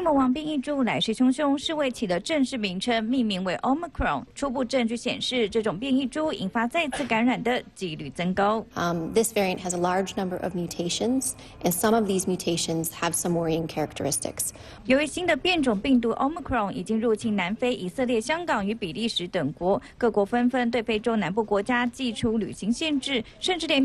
魔王变异株来势汹汹，世卫起的正式名称命名为 Omicron。初步证据显示，这种变异株引发再次感染的几率增高。Um, this variant has a large number of mutations, and some of these mutations have some worrying characteristics. 由于新的变种病毒 Omicron 已经入侵南非、以色列、香港与比利时等国，各国纷纷对非洲南部国家寄出旅行限制，甚至连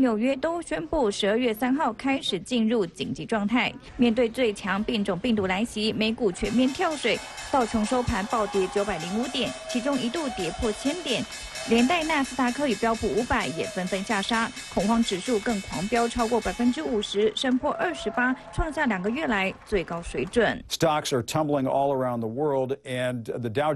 纽约都宣布十二月三号开始进入紧急状态。面对最强变种病毒来袭，美股全面跳水，道琼收盘暴跌九百零五点，其中一度跌破千点。连带纳斯达克与标普五百也纷纷下杀，恐慌指数更狂飙超过百分之五十，升破二十八，创下两个月来最高水准。Stocks are tumbling all around the world, and the Dow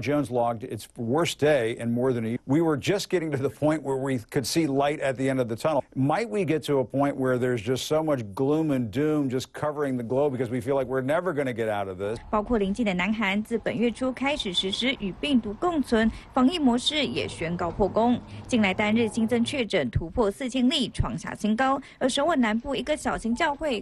Jones logged its worst day in more than a year. We were just getting to the point where we could see light at the end of the tunnel. Might we get to a point where there's just so much gloom and doom just covering the globe because we feel like we're never going to get out of this? 包括邻近的南韩，自本月初开始实施与病毒共存防疫模式，也宣告。破功，近来单日新增确诊突破四千例，创下新高。而首尔南部一个小型教会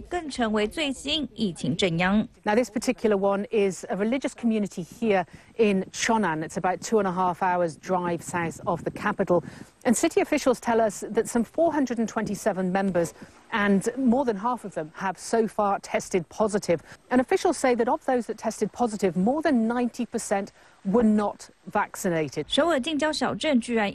更成为最新疫情震央。Now this particular one is a religious community here in Chonan. It's about two and a half hours drive south of the capital. And city officials tell us that some 427 members and more than half of them have so far tested positive. And officials say that of those that tested positive, more than 90% were not vaccinated. 首尔近郊小镇居然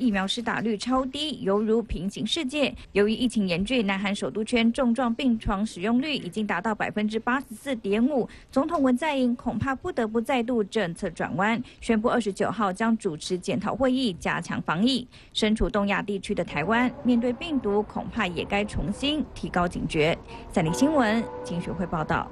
疫苗施打率超低，犹如平行世界。由于疫情严峻，南韩首都圈重症病床使用率已经达到百分之八十四点五。总统文在寅恐怕不得不再度政策转弯，宣布二十九号将主持检讨会议，加强防疫。身处东亚地区的台湾，面对病毒，恐怕也该重新提高警觉。三立新闻金学会报道。